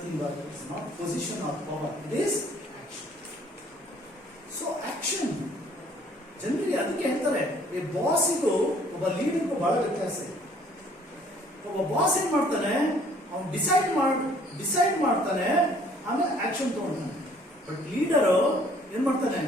in the it's not position or power. It is action. So action. ಜನರಿಗೆ ಅದಕ್ಕೆ ಹೇಳ್ತಾರೆ ಈ ಬಾಸಿಗೂ ಒಬ್ಬ ಲೀಡರ್ಗೂ ಬಹಳ ವ್ಯತ್ಯಾಸ ಇದೆ ಒಬ್ಬ ಬಾಸ್ ಏನ್ ಮಾಡ್ತಾನೆ ಅವ್ನು ಡಿಸೈಡ್ ಮಾಡ್ ಡಿಸೈಡ್ ಮಾಡ್ತಾನೆ ಆಮೇಲೆ ಆಕ್ಷನ್ ತಗೊಂತಾನೆ ಬಟ್ ಲೀಡರು ಏನ್ ಮಾಡ್ತಾನೆ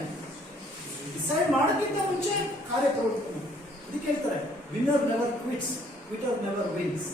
ಡಿಸೈಡ್ ಮಾಡೋಕ್ಕಿಂತ ಮುಂಚೆ ಕಾರ್ಯ ತಗೊಳ್ತಾನೆ ಅದಕ್ಕೆ ಹೇಳ್ತಾರೆ winner never quits quitter never wins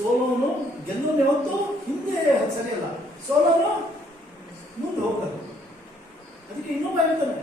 ಸೋಲೋನು ಗೆಲ್ಲೋನು ಯಾವತ್ತು ಹಿಂದೆ ಸರಿಯಲ್ಲ ಸೋಲೋನು ಮುಂದೆ ಹೋಗೋದು. ಅದಕ್ಕೆ ಇನ್ನೊಬ್ಬ ಹೇಳ್ತಾನೆ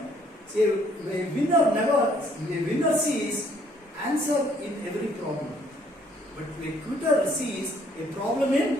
winner never winner sees answer in every problem but a quitter sees a problem in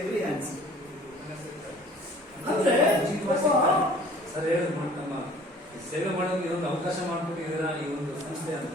every answer ಅಂದ್ರೆ ಸರ್ ಹೇಳಿದ್ರು ಮಾಡ್ತಮ್ಮ ನಮ್ಮ ಸೇವೆ ಮಾಡೋದು ಇದೊಂದು ಅವಕಾಶ ಮಾಡ್ಕೊಟ್ಟಿದ್ದೀರಾ ಈ ಒಂದು ಸಂಸ್ಥೆ ಅಂತ.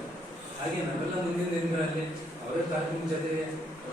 ಹಾಗೆ ನಾವೆಲ್ಲ ಮುಂದಿನ ದಿನಗಳಲ್ಲಿ ಅವರೇ ತಾಲೂಕಿನ ಜೊತೆಗೆ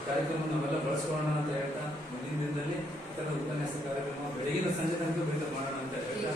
ಕಾರ್ಯಕ್ರಮ ನಾವೆಲ್ಲ ಬಳಸ್ಕೊಳ್ಳೋಣ ಅಂತ ಹೇಳ್ತಾ ಮುಂದಿನ ದಿನದಲ್ಲಿ ಇತರ ಉಪನ್ಯಾಸ ಕಾರ್ಯಕ್ರಮ ಬೆಳಗಿನ ಸಂಜೆ ತನಕ ಬೇಕಾದ ಮಾಡೋಣ ಅಂತ ಹೇಳ್ತಾ.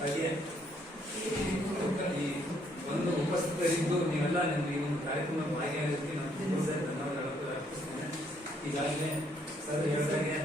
ಹಾಗೆ ಈ ಒಂದು ಉಪಸ್ಥಿತರಿದ್ದು ನೀವೆಲ್ಲ ನಿಮ್ಮ ಈ ಒಂದು ಕಾರ್ಯಕ್ರಮ ಭಾಗಿಯಾಗೋದಕ್ಕೆ ನಾನು ತುಂಬ ಧನ್ಯವಾದ ಅರ್ಪಿಸ್ತೇನೆ. ಈಗಾಗಲೇ ಸರ್ ಹೇಳಿದಾಗೆ